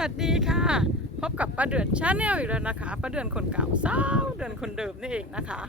วัสดีค่ะ พบกับป้าเดือนชาแนลอีกแล้วนะคะป้าเดือนคนเก่าสาวเดือนคนเดิมนี่เองนะคะ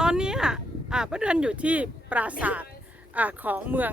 ตอนนี้อะอ่าป้าเดือนอยู่ที่ปราสาทอ่าของเมือง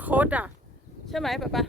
โคดอะใช่ไหมป้าป้า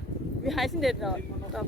วิหารสินเด็ดตอบตอบ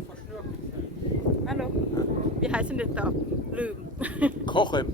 ฮัลโหลวิหารสินเด็ดตอบลืม Kochem.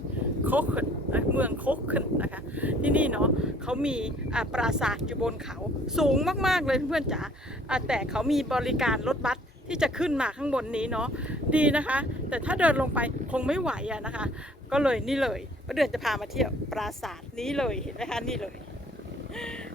โคเคนเมืองโคเคนนะคะที่นี่เนาะเขามีอ่าปราสาทอยู่บนเขาสูงมากๆเลยเพื่อนๆจ๋าอ่าแต่เขามีบริการรถบัส ที่จะขึ้นมาข้างบนนี้เนาะดีนะคะ แต่ถ้าเดินลงไปคงไม่ไหวอะนะคะ ก็เลยนี่เลยเดือนจะพามาเที่ยวปราสาทนี้เลยเห็นไหมคะนี่เลย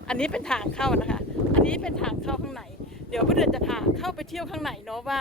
อันนี้เป็นทางเข้านะคะ อันนี้เป็นทางเข้าข้างในเดี๋ยวพระเดือนจะพาเข้าไปเที่ยวข้างในเนาะว่า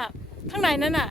ข้างในนั้นน่ะ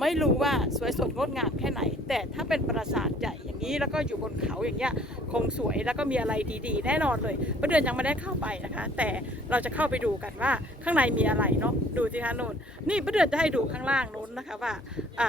ไม่รู้ว่าสวยสดงดงามแค่ไหน แต่ถ้าเป็นปราสาทใหญ่อย่างนี้แล้วก็อยู่บนเขาอย่างเงี้ยคงสวยแล้วก็มีอะไรดีๆ แน่นอนเลยประเดือนยังไม่ได้เข้าไปนะคะ แต่เราจะเข้าไปดูกันว่าข้างในมีอะไรเนาะดูสิคะโน่นนี่ประเดือนจะให้ดูข้างล่างนู้นนะคะว่าอ่า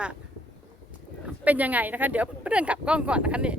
เป็นยังไงนะคะ เดี๋ยวประเดือนกลับกล้องก่อนนะคะนี่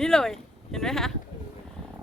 นี่เลยเห็นไหมคะ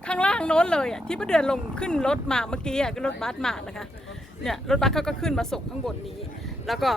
ข้างล่างโน้นเลยอะที่ประเดือนลงขึ้นรถมาเมื่อกี้อะก็รถบัสมานะคะเนี่ยรถบัสเขาก็ขึ้นมาส่งข้างบนนี้ แล้วก็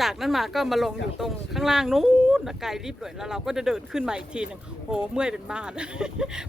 จากนั้นมาก็มาลงอยู่ตรงข้างล่างนู้นนะไกลรีบเลยแล้วเราก็จะเดินขึ้นมาอีกทีหนึ่งโหเมื่อยเป็นบ้า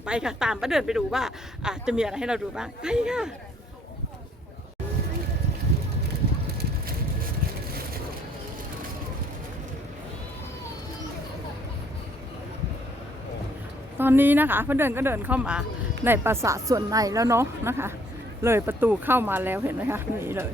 ไปค่ะตามป้าเดินไปดูว่าอะจะมีอะไรให้เราดูบ้างไปค่ะตอนนี้นะคะป้าเดินก็เดินเข้ามาในปราสาทส่วนในแล้วเนาะนะคะ เลยประตูเข้ามาแล้วเห็นไหมคะนี่เลย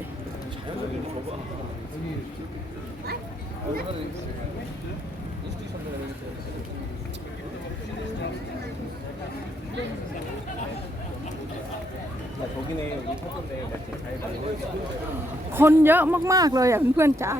คนเยอะมากๆเลยอะเพื่อนๆจ๋า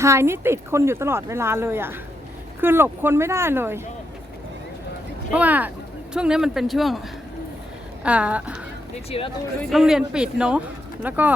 ถ่ายนี่ติดคนอยู่ตลอดเวลาเลยอะ คือหลบคนไม่ได้เลย เพราะว่าช่วงนี้มันเป็นช่วงอ่าโรงเรียนปิดเนาะแล้วก็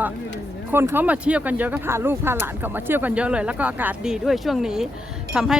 คนเขามาเที่ยวกันเยอะก็พาลูกพาหลานเขามาเที่ยวกันเยอะเลย แล้วก็อากาศดีด้วยช่วงนี้ทำให้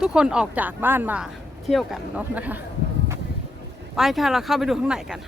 ทุกคนออกจากบ้านมาเที่ยวกันเนาะนะคะ ไปค่ะเราเข้าไปดูข้างในกัน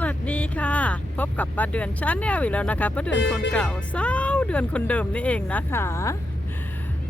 สวัสดีค่ะ พบกับป้าเดือนชาแนลอีกแล้วนะคะป้าเดือนคนเก่าสาวเดือนคนเดิมนี่เองนะคะ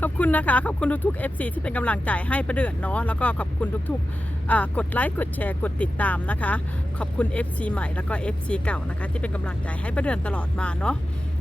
ขอบคุณนะคะ ขอบคุณทุกๆ FC ที่เป็นกำลังใจให้ป้าเดือนเนาะแล้วก็ขอบคุณทุกๆกดไลค์กดแชร์กดติดตามนะคะ ขอบคุณ FC ใหม่แล้วก็ FC เก่านะคะ ที่เป็นกำลังใจให้ป้าเดือนตลอดมาเนาะ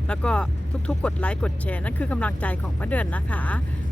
แล้วก็ทุกๆ กดไลค์กดแชร์นั่นคือกำลังใจของป้าเดือนนะคะ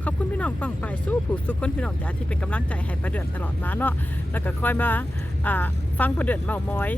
ขอบคุณพี่น้องฟังไปสู้ผู้สุขคนพี่น้องจ๋าที่เป็นกำลังใจให้ป้าเดือนตลอดมาเนาะแล้วก็ค่อยมาฟังป้าเดือนเมามอย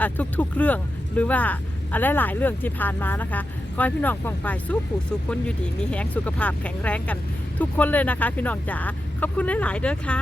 อทุกๆเรื่องหรือว่าอะไรหลายๆเรื่องที่ผ่านมานะคะขอให้พี่น้องฟังไปสู้ผู้สู้คนอยู่ดีมีแห้งสุขภาพแข็งแรงกัน ทุกคนเลยนะคะ พี่น้องจ๋าขอบคุณหลายๆเด้อค่ะ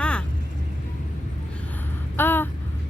เอ่อ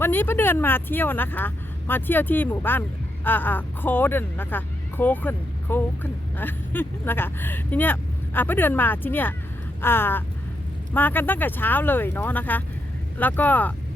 วันนี้ประเดือนมาเที่ยวนะคะ มาเที่ยวที่หมู่บ้านโคเดนนะคะ โคเคนโคเคนนะนนะคะทีเนี้ยอ่าปเดือนมาที่เนี้ยมากันตั้งแต่เช้าเลยเนาะนะคะ แล้วก็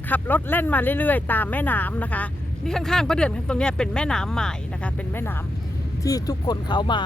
ขับรถเล่นมาเรื่อยๆ ตามแม่น้ำนะคะ นี่ข้างๆประเดือนตรงเนี้ยเป็นแม่น้ำใหม่นะคะ เป็นแม่น้ำที่ทุกคนเขามา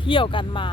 เที่ยวกันมา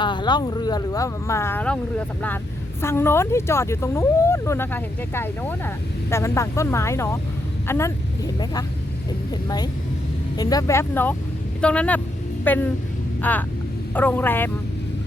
อ่าล่องเรือหรือว่ามาล่องเรือสำราญฝั่งโน้นที่จอดอยู่ตรงนู้นนู่นนะคะ เห็นไกลๆโน้นอะ แต่มันบังต้นไม้เนาะอันนั้นเห็นไหมคะ เห็นเห็นไหมเห็นแวบๆเนาะ ตรงนั้นน่ะเป็นอ่าโรงแรม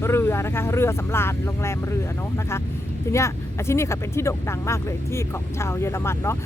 เรือนะคะเรือสำราญโรงแรมเรือเนาะนะคะทีเนี้ยอะที่นี่ค่ะเป็นที่โด่งดังมากเลยที่ของชาวเยอรมันเนาะ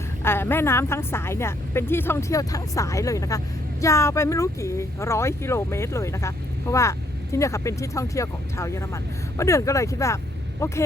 แม่น้ำทั้งสายเนี่ยเป็นที่ท่องเที่ยวทั้งสายเลยนะคะ ยาวไปไม่รู้กี่ร้อยกิโลเมตรเลยนะคะ เพราะว่าที่เนี่ยค่ะเป็นที่ท่องเที่ยวของชาวเยอรมันป้าเดือนก็เลยคิดว่าโอเค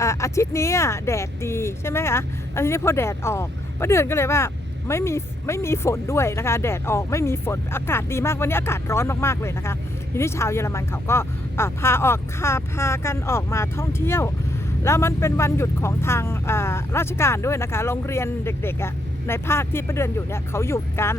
อะอาทิตย์นี้อะแดดดีใช่ไหมคะแล้วทีนี้พอแดดออกป้าเดือนก็เลยว่า ไม่มีไม่มีฝนด้วยนะคะ แดดออกไม่มีฝนอากาศดีมากวันนี้อากาศร้อนมากๆเลยนะคะ ทีนี้ชาวเยอรมันเขาก็พาออกพาพากันออกมาท่องเที่ยว แล้วมันเป็นวันหยุดของทางราชการด้วยนะคะ โรงเรียนเด็กๆอะในภาคที่ประเดือนอยู่เนี่ยเขาหยุดกัน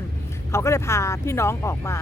เขาก็เลยพาพี่น้องออกมา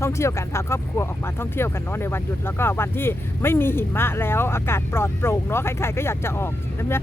ท่องเที่ยวกันพาครอบครัวออกมาท่องเที่ยวกันเนาะในวันหยุดแล้วก็วันที่ไม่มีหิมะแล้วอากาศปลอดโปร่งเนาะใครๆก็อยากจะออกใช่ไหม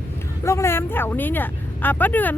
โรงแรมแถวนี้เนี่ยป้าเดือน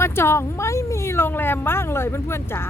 มาจองไม่มีโรงแรมบ้างเลยเพื่อนๆจ๋า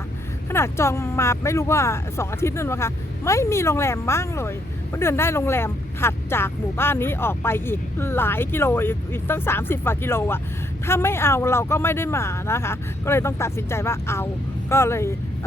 ขนาดจองมาไม่รู้ว่าสองอาทิตย์นั่นวะคะไม่มีโรงแรมบ้างเลยป้าเดือนได้โรงแรมถัดจากหมู่บ้านนี้ออกไปอีกหลายกิโลอีกอีกตั้ง 30กว่ากิโลอะ ถ้าไม่เอาเราก็ไม่ได้มานะคะ ก็เลยต้องตัดสินใจว่าเอาก็เลยเ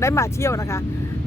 ได้มาเที่ยวนะคะ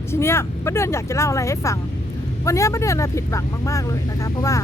ทีเนี้ยป้าเดือนอยากจะเล่าอะไรให้ฟัง วันนี้ป้าเดือนผิดหวังมาก ๆเลยนะคะ เพราะว่า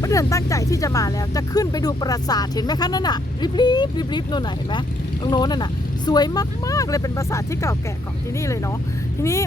ป้าเดือนตั้งใจที่จะมาแล้ว จะขึ้นไปดูปราสาทเห็นไหมคะนั่นน่ะริบริบริบริบโน่นน่ะเห็นไหมตรงโน้นน่ะน่ะ สวยมากๆเลยเป็นปราสาทที่เก่าแก่ของที่นี่เลยเนาะทีนี้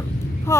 พอ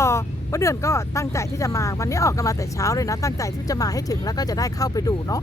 ป้าเดือนก็ตั้งใจที่จะมาวันนี้ออกกันมาแต่เช้าเลยนะ ตั้งใจที่จะมาให้ถึงแล้วก็จะได้เข้าไปดูเนาะ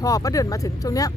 พอป้าเดือนมาถึงตรงเนี้ย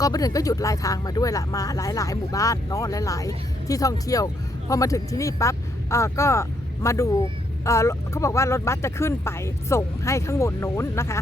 ก็ประเด็นก็หยุดลายทางมาด้วยละมาหลาย ๆ หมู่บ้านเนาะหลาย ๆ ที่ท่องเที่ยว พอมาถึงที่นี่ปั๊บเอ่อก็มาดู เขาบอกว่ารถบัสจะขึ้นไปส่งให้ข้างบนโน้นนะคะ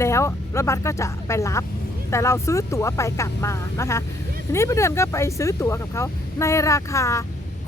แล้วรถบัสก็จะไปรับ แต่เราซื้อตั๋วไปกลับมานะคะ ทีนี้ประเดือนก็ไปซื้อตั๋วกับเขาในราคา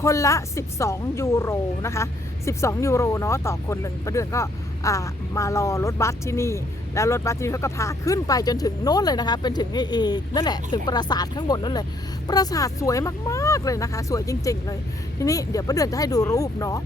คนละ 12 ยูโรนะคะ 12 ยูโรเนาะต่อคนหนึ่งประเดือนก็มารอรถบัสที่นี่ แล้วรถบัสที่นี่เขาก็พาขึ้นไปจนถึงโน้นเลยนะคะ เป็นถึงไอ้ไอ้นั่นแหละถึงปราสาทข้างบนนั่นเลย ปราสาทสวยมากๆเลยนะคะ สวยจริง ๆ เลย ทีนี้เดี๋ยวประเดือนจะให้ดูรูปเนาะ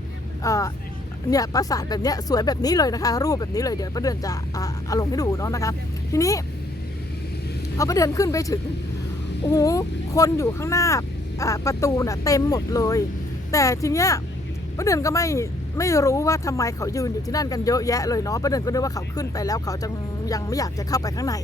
เนี่ยปราสาทแบบเนี้ยสวยแบบนี้เลยนะคะ รูปแบบนี้เลยเดี๋ยวประเดือนจะอ่าเอาลงให้ดูเนาะนะคะ ทีนี้พอประเดือนขึ้นไปถึงโอ้โหคนอยู่ข้างหน้าอ่าประตูน่ะเต็มหมดเลย แต่ทีเนี้ยประเดือนก็ไม่ไม่รู้ว่าทำไมเขายืนอยู่ที่นั่นกันเยอะแยะเลยเนาะประเดือนก็นึกว่าเขาขึ้นไปแล้วเขาจะยังไม่อยากจะเข้าไปข้างใน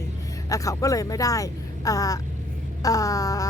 แล้วเขาก็เลยไม่ได้อ่าอ่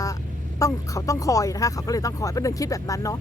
าต้องเขาต้องคอยนะคะเขาก็เลยต้องคอยประเดือนคิดแบบนั้นเนาะ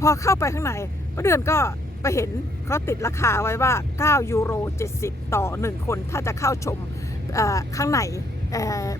พอเข้าไปข้างในประเดือนก็ ไปเห็นเขาติดราคาไว้ว่า 9 ยูโร 70 ต่อ 1 คนถ้าจะเข้าชมข้างใน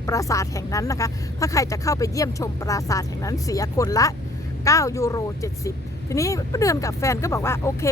ปราสาทแห่งนั้นนะคะ ถ้าใครจะเข้าไปเยี่ยมชมปราสาทแห่งนั้นเสียคนละ 9 ยูโร 70 ทีนี้ป้าเดือนกับแฟนก็บอกว่าโอเค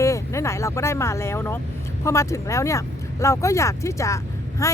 ไหนๆเราก็ได้มาแล้วเนาะพอมาถึงแล้วเนี่ยเราก็อยากที่จะให้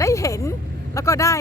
ได้เห็นแล้วก็ได้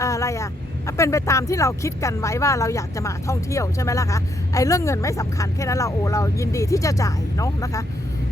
อะไรอะ เป็นไปตามที่เราคิดกันไว้ว่าเราอยากจะมาท่องเที่ยวใช่ไหมล่ะคะไอ้เรื่องเงินไม่สำคัญแค่นั้นเราโอ้เรายินดีที่จะจ่ายเนาะนะคะ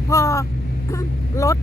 พอรถ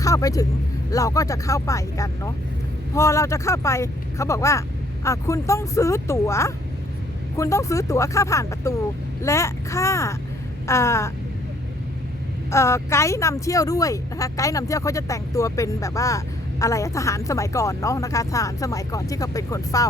เข้าไปถึงเราก็จะเข้าไปกันเนาะพอเราจะเข้าไปเขาบอกว่าคุณต้องซื้อตั๋ว คุณต้องซื้อตั๋วค่าผ่านประตู และค่าไกด์นำเที่ยวด้วยนะคะไกด์นำเที่ยวเขาจะแต่งตัวเป็นแบบว่า อะไรทหารสมัยก่อนเนาะนะคะทหารสมัยก่อนที่เขาเป็นคนเฝ้า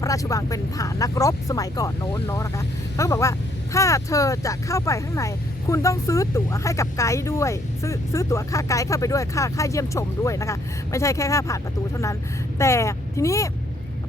พระราชวังเป็นทหารนักรบสมัยก่อนโน้นเนาะนะคะเขาก็บอกว่าถ้าเธอจะเข้าไปข้างในคุณต้องซื้อตั๋วให้กับไกด์ด้วย ซื้อซื้อตั๋วค่าไกด์เข้าไปด้วยค่าค่าเยี่ยมชมด้วยนะคะ ไม่ใช่แค่ค่าผ่านประตูเท่านั้น แต่ทีนี้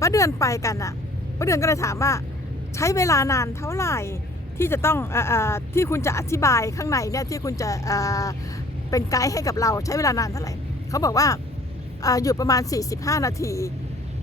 ป้าเดือนไปกันอะป้าเดือนก็เลยถามว่าใช้เวลานานเท่าไหร่ที่จะต้องออที่คุณจะอธิบายข้างในเนี่ยที่คุณจะเป็นไกด์ให้กับเราใช้เวลานานเท่าไหร่เขาบอกว่า เอ่ออยู่ประมาณ 45 นาที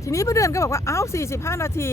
ทีนี้ป้าเดือนก็บอกว่า เอ้า 45 นาที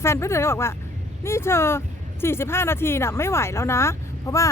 แฟนป้าเดือนก็บอกว่า นี่เธอ 45 นาทีน่ะไม่ไหวแล้วนะ เพราะว่า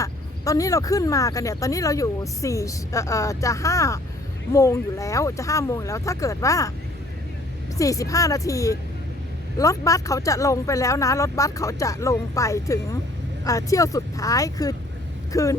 ตอนนี้เราขึ้นมากันเนี่ย ตอนนี้เราอยู่4จะ5โมงอยู่แล้ว จะ5โมงแล้ว ถ้าเกิดว่า 45 นาที รถบัสเขาจะลงไปแล้วนะ รถบัสเขาจะลงไปถึงเที่ยวสุดท้ายคือคืน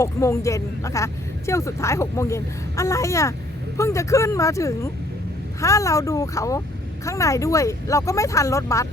หกโมงเย็นนะคะ เที่ยวสุดท้าย6โมงเย็นอะไรอะ เพิ่งจะขึ้นมาถึง ถ้าเราดูเขาข้างในด้วย เราก็ไม่ทันรถบัส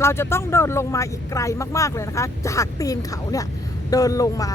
เราจะต้องเดินลงมาอีกไกลมากๆเลยนะคะ จากตีนเขาเนี่ยเดินลงมา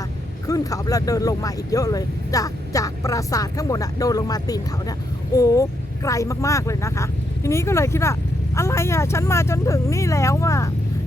ขึ้นเขาแล้วเดินลงมาอีกเยอะเลย จากจากปราสาทข้างบนอะเดินลงมาตีนเขาเนี่ยโอ้ไกลมากๆเลยนะคะ ทีนี้ก็เลยคิดว่าอะไรอะฉันมาจนถึงนี่แล้วว่ะ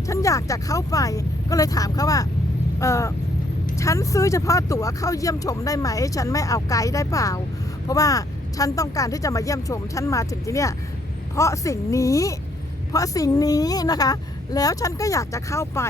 ฉันอยากจะเข้าไปก็เลยถามเขาว่าเออฉันซื้อเฉพาะตั๋วเข้าเยี่ยมชมได้ไหม ฉันไม่เอาไกด์ได้เปล่า เพราะว่า ฉันต้องการที่จะมาเยี่ยมชม ฉันมาถึงที่เนี่ยเพราะสิ่งนี้ เพราะสิ่งนี้นะคะ แล้วฉันก็อยากจะเข้าไป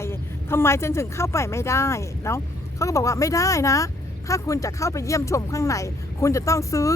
ทำไมฉันถึงเข้าไปไม่ได้เนาะเขาก็บอกว่าไม่ได้นะ ถ้าคุณจะเข้าไปเยี่ยมชมข้างใน คุณจะต้องซื้อ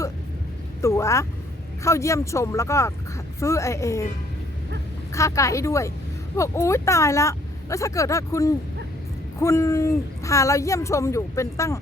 ตั๋วเข้าเยี่ยมชมแล้วก็ซื้อไอเอค่าไกด์ด้วยบอกโอ้ยตายละแล้วถ้าเกิดว่าคุณคุณพาเราเยี่ยมชมอยู่เป็นตั้ง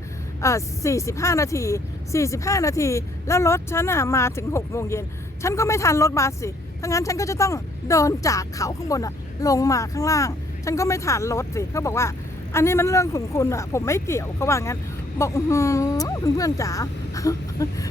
อ่อ45 นาที 45 นาที แล้วรถฉันน่ะมาถึง6โมงเย็นฉันก็ไม่ทันรถบัสสิถ้างั้นฉันก็จะต้องเดินจากเขาข้างบนอะลงมาข้างล่าง ฉันก็ไม่ทานรถสิเขาบอกว่า อันนี้มันเรื่องของคุณอะผมไม่เกี่ยวเขาว่างั้น บอกเพื่อนๆจ๋า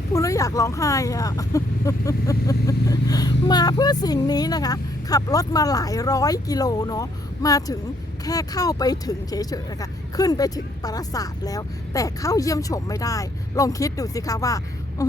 พูดแล้วอยากร้องไห้อะมาเพื่อสิ่งนี้นะคะ ขับรถมาหลายร้อยกิโลเนาะมาถึงแค่เข้าไปถึงเฉยๆนะคะ ขึ้นไปถึงปราสาทแล้ว แต่เข้าเยี่ยมชมไม่ได้ ลองคิดดูสิคะว่าอื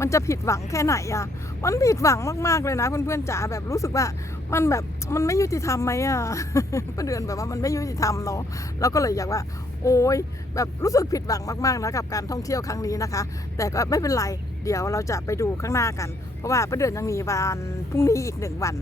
มันจะผิดหวังแค่ไหนอะมันผิดหวังมากๆเลยนะเพื่อนๆจ๋าแบบรู้สึกว่ามันแบบมันไม่ยุติธรรมไหมอะประเดือนแบบว่ามันไม่ยุติธรรมเนาะเราก็เลยอยากว่า โอ้ยแบบรู้สึกผิดหวังมากๆนะกับการท่องเที่ยวครั้งนี้นะคะ แต่ก็ไม่เป็นไรเดี๋ยวเราจะไปดูข้างหน้ากัน เพราะว่าประเดือนยังมีวันพรุ่งนี้อีกหนึ่งวัน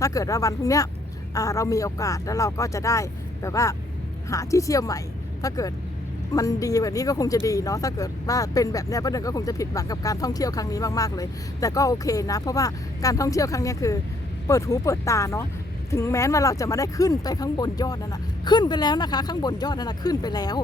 ถ้าเกิดว่าวันพรุ่งเนี้ยเรามีโอกาสแล้วเราก็จะได้แบบว่า หาที่เที่ยวใหม่ ถ้าเกิดมันดีแบบนี้ก็คงจะดีเนาะถ้าเกิดว่าเป็นแบบนี้ประเดือนก็คงจะผิดหวังกับการท่องเที่ยวครั้งนี้มากๆเลย แต่ก็โอเคนะ เพราะว่าการท่องเที่ยวครั้งนี้คือ เปิดหูเปิดตาเนาะถึงแม้ว่าเราจะไม่ได้ขึ้นไปข้างบนยอดนั่นนะขึ้นไปแล้วนะคะ ข้างบนยอดนั่นนะขึ้นไปแล้ว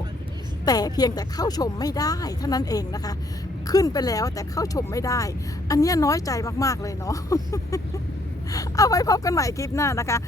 แต่เพียงแต่เข้าชมไม่ได้เท่านั้นเองนะคะ ขึ้นไปแล้วแต่เข้าชมไม่ได้ อันนี้น้อยใจมากๆเลยเนาะเอาไว้พบกันใหม่คลิปหน้านะคะ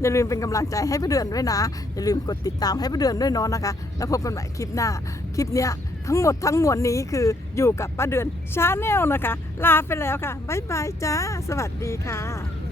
อย่าลืมเป็นกำลังใจให้พี่เดือนด้วยนะ อย่าลืมกดติดตามให้พี่เดือนด้วยเนาะนะคะ แล้วพบกันใหม่คลิปหน้า คลิปเนี้ยทั้งหมดทั้งมวลนี้คืออยู่กับป้าเดือนชาแนลนะคะ ลาไปแล้วค่ะ บ๊ายบายจ้า สวัสดีค่ะ